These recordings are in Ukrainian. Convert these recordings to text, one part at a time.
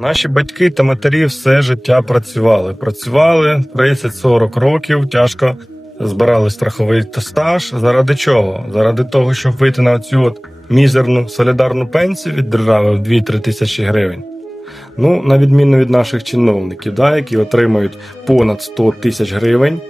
Наші батьки та матері все життя працювали. Працювали 30-40 років, тяжко збирали страховий стаж. Заради чого? Заради того, щоб вийти на цю от мізерну солідарну пенсію від держави в 2-3 тисячі гривень. Ну, на відміну від наших чиновників, да, які отримують понад 100 тисяч гривень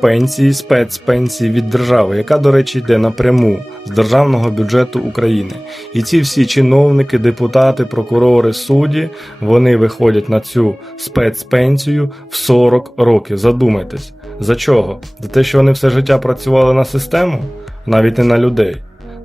пенсії, спецпенсії від держави, яка, до речі, йде напряму з державного бюджету України. І ці всі чиновники, депутати, прокурори, судді, вони виходять на цю спецпенсію в 40 років. Задумайтесь, за чого? За те, що вони все життя працювали на систему, навіть не на людей.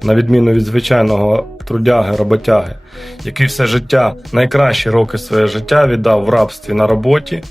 На відміну від звичайного трудяги, роботяги, який все життя, найкращі роки своє життя віддав в рабстві на роботі.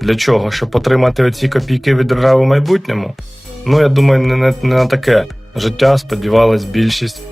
Для чого? Щоб отримати оці копійки від держави в майбутньому? Ну, я думаю, не, не, не на таке життя сподівалась більшість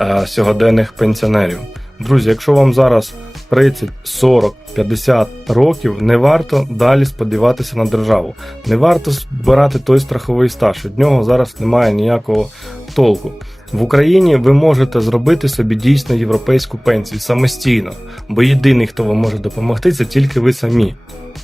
е, сьогоденних пенсіонерів. Друзі, якщо вам зараз 30, 40, 50 років, не варто далі сподіватися на державу. Не варто збирати той страховий стаж. Від нього зараз немає ніякого толку. В Україні ви можете зробити собі дійсно європейську пенсію самостійно, бо єдиний, хто вам може допомогти, це тільки ви самі.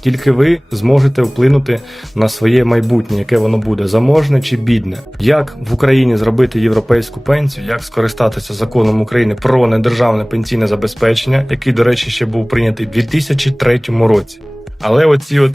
Тільки ви зможете вплинути на своє майбутнє, яке воно буде заможне чи бідне. Як в Україні зробити європейську пенсію, як скористатися законом України про недержавне пенсійне забезпечення, який, до речі, ще був прийнятий в 2003 році. Але оці от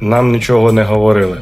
нам нічого не говорили.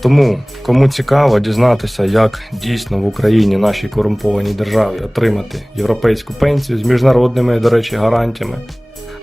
Тому, кому цікаво дізнатися, як дійсно в Україні, нашій корумпованій державі, отримати європейську пенсію з міжнародними, до речі, гарантіями,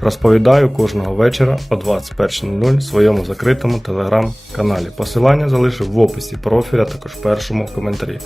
розповідаю кожного вечора о 21.00 своєму закритому телеграм-каналі. Посилання залишив в описі профіля, також в першому коментарі.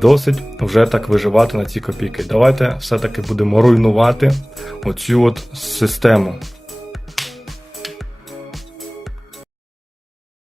Досить вже так виживати на ці копійки. Давайте все-таки будемо руйнувати оцю от систему.